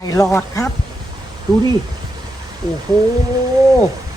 ไอหลอดครับ ดูดิ โอ้โห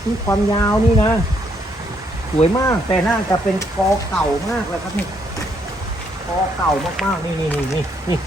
นี่ความยาวนี่นะ สวยมากแต่น่าจะเป็นกอเก่ามากเลยครับนี่กอเก่ามากๆนี่นี่นี่นี่นี่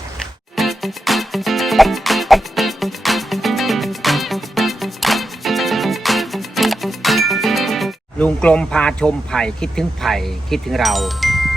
ลุงกลมพาชมไผ่คิดถึงไผ่คิดถึงเรา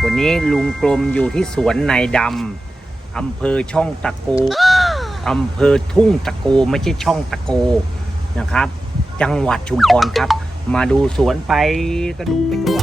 วันนี้ลุงกลมอยู่ที่สวนในดำอำเภอช่องตะโก อำเภอทุ่งตะโกไม่ใช่ช่องตะโกนะครับ จังหวัดชุมพรครับ มาดูสวนไปก็ดูไปทั่ว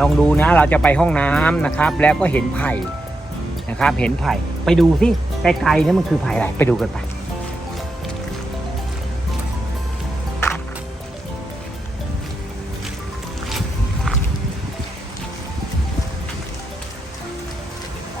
ลองดูนะเราจะไปห้องน้ำนะครับ แล้วก็เห็นไผ่นะครับ เห็นไผ่ไปดูสิไกลๆนี่มันคือไผ่อะไรไปดูกันไป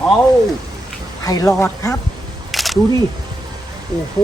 เอาไผ่หลอดครับ ดูดิโอ้โห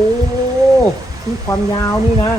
นี่ความยาวนี่นะ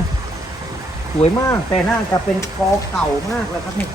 สวยมากแต่น่าจะเป็นกอเก่ามากเลยครับนี่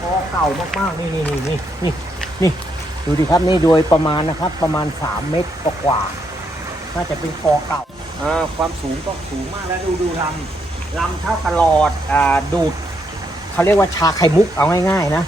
คอเก่ามากๆนี่นี่นี่นี่นี่นี่ดูดิครับนี่โดยประมาณนะครับ ประมาณ 3 เมตรกว่าน่าจะเป็นคอเก่าอ่าความสูงก็สูงมากแล้วดูดูลำลำเท่ากับหลอดอ่าดูดเขาเรียกว่าชาไข่มุกเอาง่ายๆนะ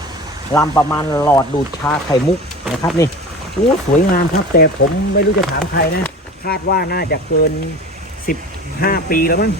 ลำประมาณหลอดดูดชาไข่มุกนะครับนี่โอ้สวยงามครับแต่ผมไม่รู้จะถามใครนะ คาดว่าน่าจะเกิน 15 ปีแล้วมั้ง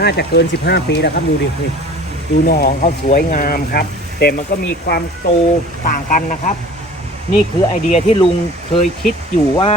น่าจะเกิน 15 ปีแล้วครับดูดินี่ ดูหน่อของเขาสวยงามครับ แต่มันก็มีความโตต่างกันนะครับ นี่คือไอเดียที่ลุงเคยคิดอยู่ว่า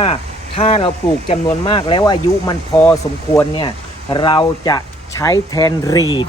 ถ้าเราปลูกจำนวนมากแล้วอายุมันพอสมควรเนี่ย เราจะใช้แทนรีด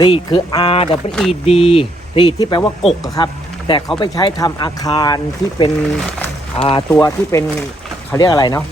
รีดคือ R W E D รีดที่แปลว่ากกครับ แต่เขาไปใช้ทำอาคารที่เป็นตัวที่เป็นเขาเรียกอะไรเนาะ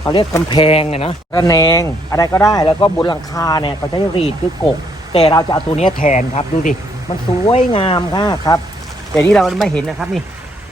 เขาเรียกกำแพงนะระแนงอะไรก็ได้แล้วก็บนหลังคาเนี่ยเขาจะรีดคือกก แต่เราจะเอาตัวนี้แทนครับดูดิมันสวยงามมากครับ แต่นี่เราไม่เห็นนะครับนี่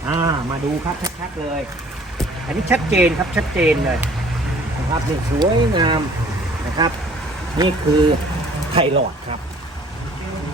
อ่ามาดูครับชัดๆเลย อันนี้ชัดเจนครับชัดเจนเลยนะครับนี่สวยงามนะครับ นี่คือไข่หลอดครับ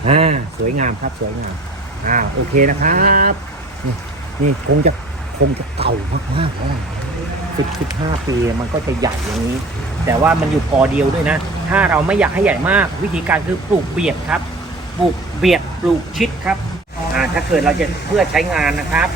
อ่าสวยงามครับสวยงามอ่าโอเคนะครับ นี่นี่คงจะคงจะเก่ามากๆแล้ว สิบสิบห้าปีมันก็จะใหญ่อย่างนี้ แต่ว่ามันอยู่กอเดียวด้วยนะ ถ้าเราไม่อยากให้ใหญ่มาก วิธีการคือปลูกเบียดครับปลูกเบียดปลูกชิดครับอ่าถ้าเกิดเราจะเพื่อใช้งานนะครับ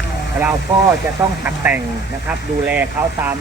เราก็จะต้องตัดแต่งนะครับ ดูแลเขาตาม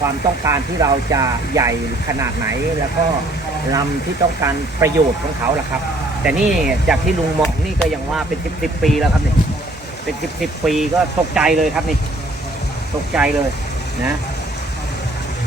ความต้องการที่เราจะใหญ่ขนาดไหน แล้วก็ลำที่ต้องการประโยชน์ของเขาแหละครับ แต่นี่จากที่ลุงมองนี่ก็ยังว่าเป็นสิบสิบปีแล้วครับนี่เป็นสิบสิบปีก็ตกใจเลยครับนี่ ตกใจเลยนะ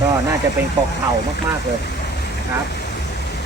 ก็น่าจะเป็นปอกเข่ามากๆเลยนะครับ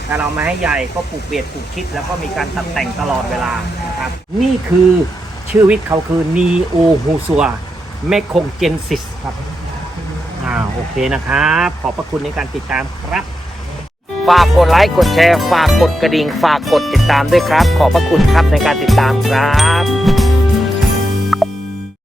ถ้าเราไม่ให้ใหญ่ก็ปลูกเบียดปลูกชิด แล้วก็มีการตัดแต่งตลอดเวลานะครับ นี่คือชื่อวิทย์เขาคือ Neo h u s u a m e c o n g e n s i s ครับอ่าโอเคนะครับ ขอบพระคุณในการติดตามครับ ฝากกดไลค์กดแชร์ฝากกดกระดิ่ง ฝากกดติดตามด้วยครับ ขอบพระคุณครับในการติดตามครับ